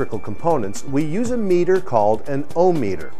electrical components, we use a meter called an ohm meter.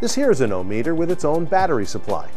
This here is an ohm meter with its own battery supply.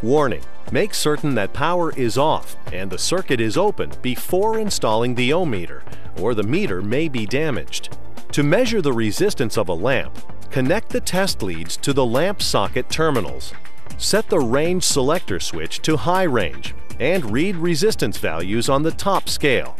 Warning, make certain that power is off and the circuit is open before installing the ohm meter, or the meter may be damaged. To measure the resistance of a lamp, connect the test leads to the lamp socket terminals. Set the range selector switch to high range and read resistance values on the top scale.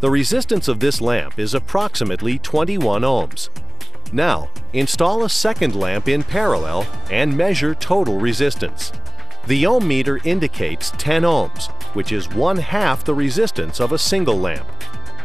The resistance of this lamp is approximately 21 ohms. Now, install a second lamp in parallel and measure total resistance. The ohm meter indicates 10 ohms, which is one half the resistance of a single lamp.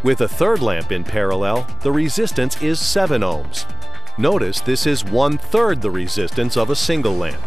With a third lamp in parallel, the resistance is 7 ohms. Notice this is one-third the resistance of a single lamp.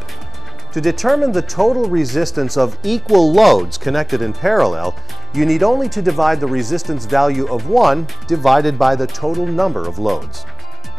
To determine the total resistance of equal loads connected in parallel, you need only to divide the resistance value of one divided by the total number of loads.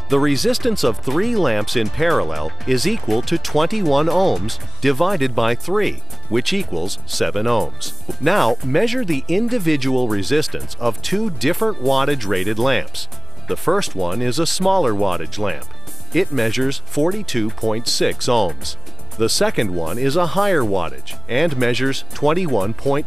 The resistance of three lamps in parallel is equal to 21 ohms divided by 3, which equals 7 ohms. Now measure the individual resistance of two different wattage rated lamps. The first one is a smaller wattage lamp. It measures 42.6 ohms. The second one is a higher wattage and measures 21.4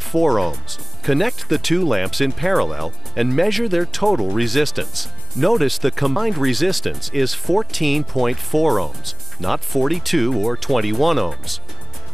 ohms. Connect the two lamps in parallel and measure their total resistance. Notice the combined resistance is 14.4 ohms, not 42 or 21 ohms.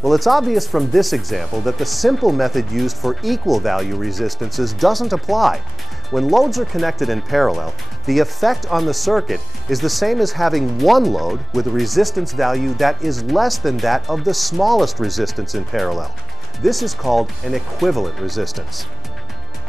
Well, it's obvious from this example that the simple method used for equal value resistances doesn't apply. When loads are connected in parallel, the effect on the circuit is the same as having one load with a resistance value that is less than that of the smallest resistance in parallel. This is called an equivalent resistance.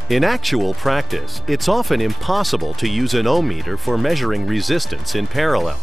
In actual practice, it's often impossible to use an ohm meter for measuring resistance in parallel.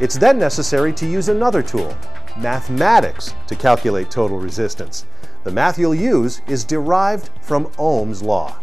It's then necessary to use another tool, mathematics, to calculate total resistance. The math you'll use is derived from Ohm's law.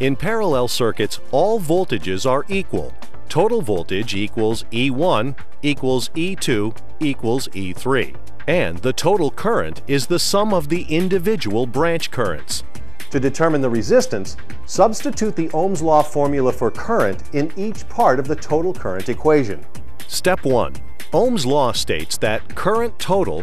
In parallel circuits, all voltages are equal. Total voltage equals E1 equals E2 equals E3. And the total current is the sum of the individual branch currents. To determine the resistance, substitute the Ohm's law formula for current in each part of the total current equation. Step 1. Ohm's law states that current total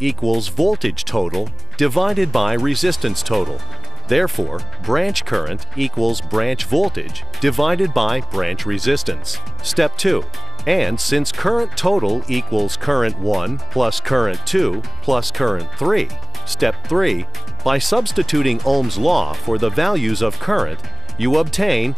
equals voltage total divided by resistance total. Therefore, branch current equals branch voltage divided by branch resistance. Step 2. And since current total equals current 1 plus current 2 plus current 3, step 3, by substituting Ohm's law for the values of current, you obtain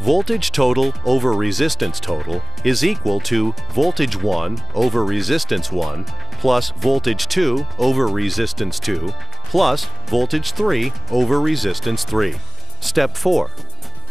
voltage total over resistance total is equal to voltage 1 over resistance 1 plus voltage 2 over resistance 2 plus voltage 3 over resistance 3. Step 4.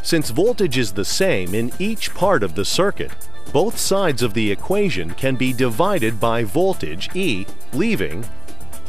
Since voltage is the same in each part of the circuit, both sides of the equation can be divided by voltage E, leaving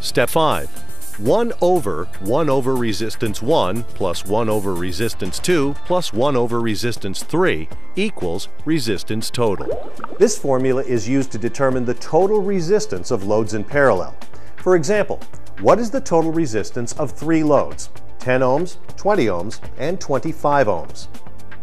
Step 5. 1 over 1 over resistance 1 plus 1 over resistance 2 plus 1 over resistance 3 equals resistance total. This formula is used to determine the total resistance of loads in parallel. For example, what is the total resistance of three loads? 10 ohms, 20 ohms, and 25 ohms.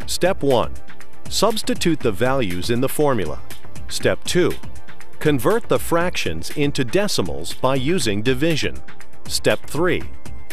Step 1. Substitute the values in the formula. Step 2. Convert the fractions into decimals by using division. Step 3.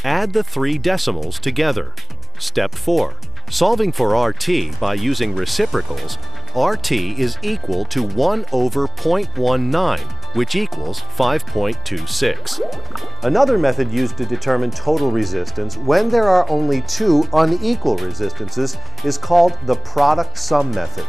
Add the three decimals together. Step 4. Solving for RT by using reciprocals, RT is equal to 1 over 0.19, which equals 5.26. Another method used to determine total resistance when there are only two unequal resistances is called the product sum method.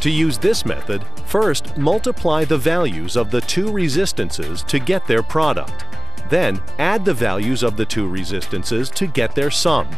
To use this method, first multiply the values of the two resistances to get their product. Then add the values of the two resistances to get their sum.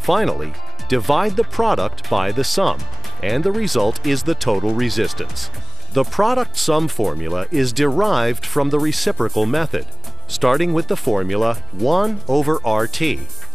Finally, divide the product by the sum, and the result is the total resistance. The product sum formula is derived from the reciprocal method, starting with the formula 1 over RT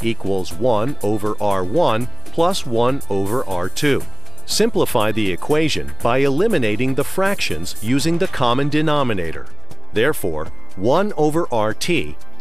equals 1 over R1 plus 1 over R2. Simplify the equation by eliminating the fractions using the common denominator. Therefore, 1 over RT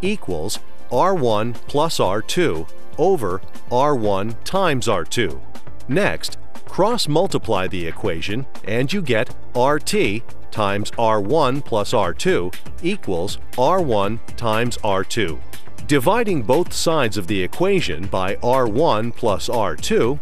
equals R1 plus R2 over R1 times R2. Next, Cross-multiply the equation and you get RT times R1 plus R2 equals R1 times R2. Dividing both sides of the equation by R1 plus R2,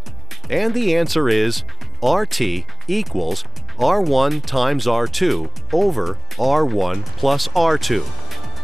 and the answer is RT equals R1 times R2 over R1 plus R2.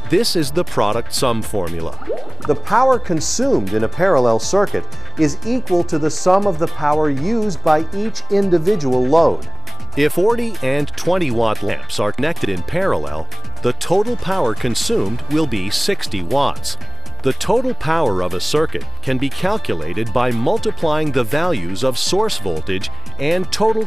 This is the product sum formula. The power consumed in a parallel circuit is equal to the sum of the power used by each individual load. If 40 and 20 watt lamps are connected in parallel, the total power consumed will be 60 watts. The total power of a circuit can be calculated by multiplying the values of source voltage and total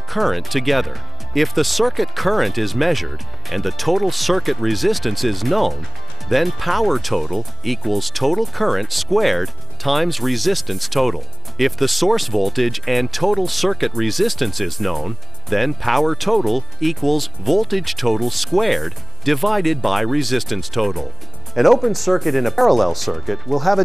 current together. If the circuit current is measured and the total circuit resistance is known, then power total equals total current squared times resistance total. If the source voltage and total circuit resistance is known, then power total equals voltage total squared divided by resistance total. An open circuit in a parallel circuit will have a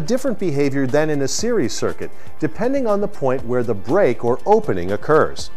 different behavior than in a series circuit, depending on the point where the break or opening occurs.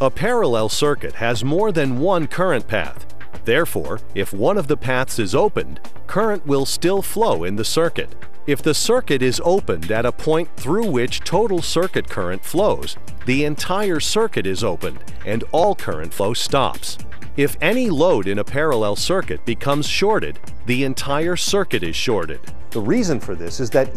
A parallel circuit has more than one current path, Therefore, if one of the paths is opened, current will still flow in the circuit. If the circuit is opened at a point through which total circuit current flows, the entire circuit is opened and all current flow stops. If any load in a parallel circuit becomes shorted, the entire circuit is shorted. The reason for this is that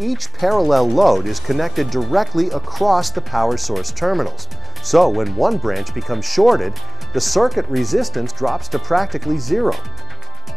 each parallel load is connected directly across the power source terminals. So when one branch becomes shorted, the circuit resistance drops to practically zero.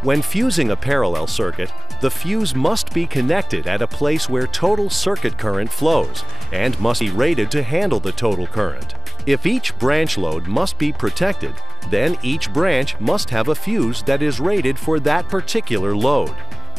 When fusing a parallel circuit, the fuse must be connected at a place where total circuit current flows and must be rated to handle the total current. If each branch load must be protected, then each branch must have a fuse that is rated for that particular load.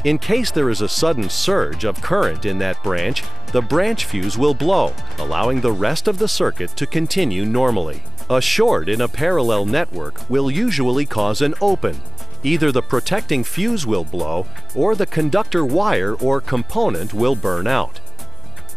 In case there is a sudden surge of current in that branch, the branch fuse will blow, allowing the rest of the circuit to continue normally. A short in a parallel network will usually cause an open. Either the protecting fuse will blow or the conductor wire or component will burn out.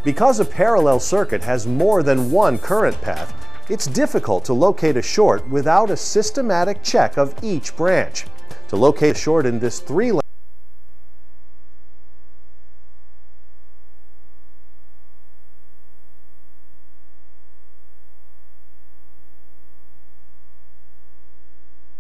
Because a parallel circuit has more than one current path, it's difficult to locate a short without a systematic check of each branch. To locate a short in this three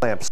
lamps.